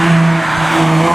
Oh,